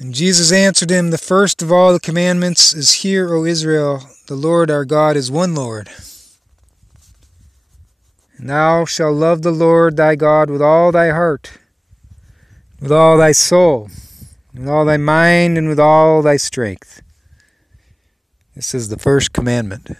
And Jesus answered him, The first of all the commandments is Hear, O Israel, the Lord our God is one Lord. And thou shalt love the Lord thy God with all thy heart, with all thy soul, with all thy mind, and with all thy strength. This is the first commandment.